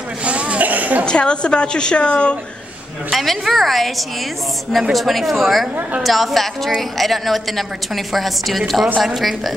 tell us about your show. I'm in Varietease, number 24, Doll Factory. I don't know what the number 24 has to do with Doll Factory, but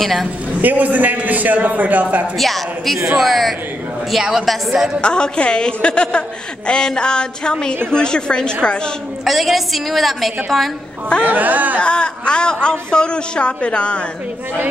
you know. It was the name of the show before Doll Factory. Yeah, before, yeah, what Beth said. Okay. and uh, tell me, who's your fringe crush? Are they gonna see me without makeup on? Uh, uh, I'll, I'll Photoshop it on.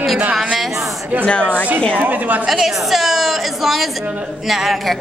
You promise? No, I can't. Okay, so as long as no, I don't care.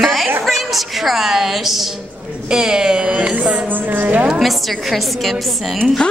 My fringe crush is Mr. Chris Gibson.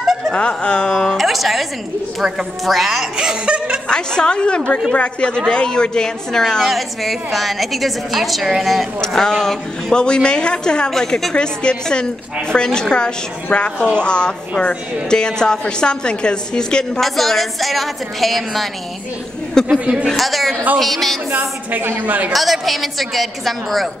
Uh-oh. I wish I was in bric-a-brac. I saw you in Bric-a-Brac the other day. You were dancing around. That around. was very fun. I think there's a future in it. Oh, well, we may have to have like a Chris Gibson fringe crush raffle off or dance off or something because he's getting popular. As long as I don't have to pay him money. Other Oh, would payments, not be taking your money. girl. other payments are good because I'm broke.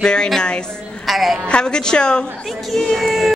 Very nice. All right. Have a good show. Thank you.